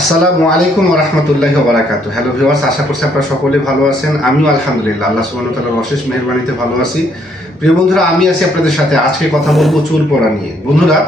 আসসালামু আলাইকুম রহমতুল্লাহ বারাকাতু হ্যালো ভিওয়ার্স আশা করছি আপনারা সকলে ভালো আছেন। আমিও আলহামদুলিল্লাহ, আল্লাহ সুবাহ তালার অশেষ মেহরবানিতে ভালো আছি। প্রিয় বন্ধুরা, আমি আছি আপনাদের সাথে। আজকে কথা বলব চুল পড়া নিয়ে। বন্ধুরা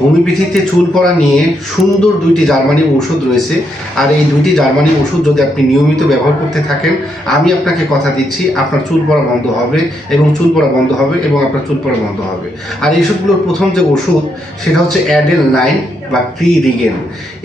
হোমিওপ্যাথিতে চুল পড়া নিয়ে সুন্দর দুইটি জার্মানি ওষুধ রয়েছে। আর এই দুইটি জার্মানি ওষুধ যদি আপনি নিয়মিত ব্যবহার করতে থাকেন, আমি আপনাকে কথা দিচ্ছি, আপনার চুল পড়া বন্ধ হবে এবং চুল পড়া বন্ধ হবে এবং আপনার চুল পড়া বন্ধ হবে। আর এই ওষুধগুলোর প্রথম যে ওষুধ সেটা হচ্ছে অ্যাডেল নাইন বা প্রি রিগেন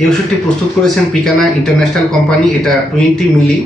এই ওষুধটি প্রস্তুত করেছেন পিকানা ইন্টারন্যাশনাল কোম্পানি, এটা টোয়েন্টি মিলি।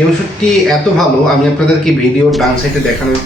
এই ওষুধটি এত ভালো, আমি আপনাদেরকে ভিডিও ডান সাইডে দেখানোর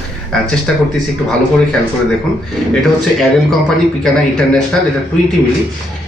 চেষ্টা করতেছি একটু ভালো করে খেয়াল করে দেখুন। এটা হচ্ছে অ্যারেল কোম্পানি, পিকানা ইন্টারন্যাশনাল, এটা টোয়েন্টি মিলি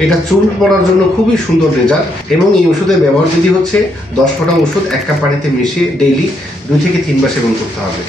এটা চুল পড়ার জন্য খুবই সুন্দর রেজাল্ট এবং এই ওষুধের ব্যবহার বিধি হচ্ছে, দশ ফোটা ওষুধ এক কাপ পানিতে মিশিয়ে ডেইলি দুই থেকে তিনবার সেবন করতে হবে।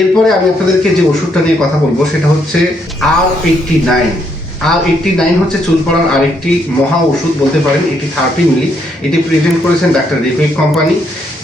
এরপরে আমি আপনাদেরকে যে ওষুধটা নিয়ে কথা বলব, সেটা হচ্ছে আর এইটটি নাইন আর এইটটি নাইন হচ্ছে চুল পড়ার আরেকটি মহা ওষুধ বলতে পারেন, এটি থার্টি মিলি এটি প্রেজেন্ট করেছেন ডাক্তার রিকুইক কোম্পানি।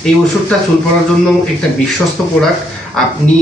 এই ওষুধটা চুল পড়ার জন্য একটা বিশ্বস্ত প্রোডাক্ট আপনি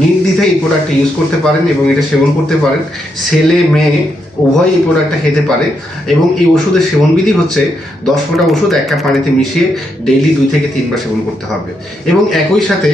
নির্দ্বিধায় এই প্রোডাক্টটা ইউজ করতে পারেন এবং এটা সেবন করতে পারেন। ছেলে, মেয়ে, উভয় এই প্রোডাক্টটা খেতে পারে এবং এই ওষুধের সেবনবিধি হচ্ছে দশ ফোঁটা ওষুধ এক কাপ পানিতে মিশিয়ে ডেইলি দুই থেকে তিনবার সেবন করতে হবে। এবং একই সাথে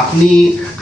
আপনি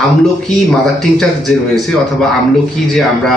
আমলকি মাদার টিংচার যে রয়েছে অথবা আমলকি যে আমরা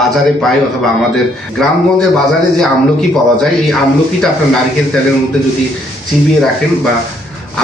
বাজারে পাই অথবা আমাদের গ্রামগঞ্জের বাজারে যে আমলকি পাওয়া যায়, এই আমলকিটা আপনার নারকেল তেলের মধ্যে যদি চিবিয়ে রাখেন বা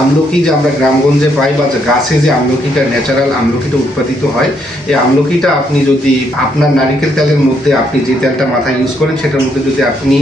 আমলকি যে আমরা গ্রামগঞ্জে পাই বা গাছে যে আমলকিটা ন্যাচারাল আমলকিটা উৎপাদিত হয়, এই আমলকিটা আপনি যদি আপনার নারিকেল তেলের মধ্যে আপনি যে তেলটা মাথায় ইউজ করেন, সেটার মধ্যে যদি আপনি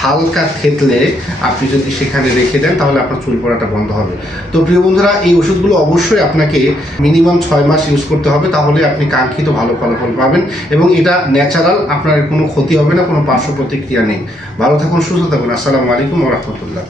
হালকা থেতলে আপনি যদি সেখানে রেখে দেন, তাহলে আপনার চুল পড়াটা বন্ধ হবে। তো প্রিয় বন্ধুরা, এই ওষুধগুলো অবশ্যই আপনাকে মিনিমাম ছয় মাস ইউজ করতে হবে, তাহলে আপনি কাঙ্ক্ষিত ভালো ফলাফল পাবেন এবং এটা ন্যাচারাল আপনার কোনো ক্ষতি হবে না, কোনো পার্শ্ব প্রতিক্রিয়া নেই। ভালো থাকুন, সুস্থ থাকুন। আসসালামু আলাইকুম রহমতুল্লাহ।